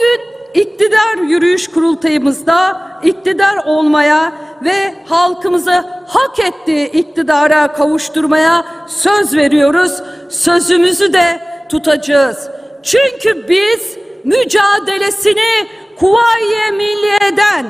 Bugün iktidar yürüyüş kurultayımızda iktidar olmaya ve halkımızı hak ettiği iktidara kavuşturmaya söz veriyoruz. Sözümüzü de tutacağız. Çünkü biz mücadelesini Kuvayi Milliye'den,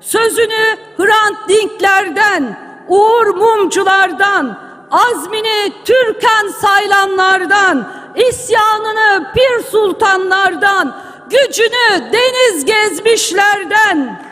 sözünü Hrant Dinklerden, Uğur Mumculardan, azmini Türkan saylanlardan, isyanını Pir Sultanlardan, gücünü deniz gezmişlerden,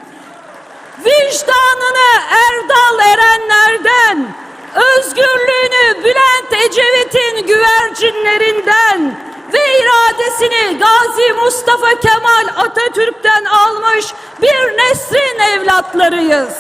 vicdanını Erdal Erenlerden, özgürlüğünü Bülent Ecevit'in güvercinlerinden ve iradesini Gazi Mustafa Kemal Atatürk'ten almış bir neslin evlatlarıyız.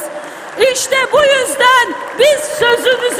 İşte bu yüzden biz sözümüzü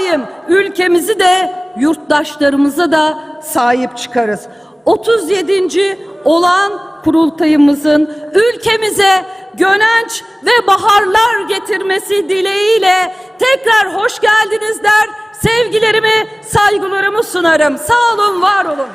daim ülkemizi de yurttaşlarımıza da sahip çıkarız. 37. olan kurultayımızın ülkemize gönenç ve baharlar getirmesi dileğiyle tekrar hoş geldiniz der. Sevgilerimi, saygılarımı sunarım. Sağ olun, var olun.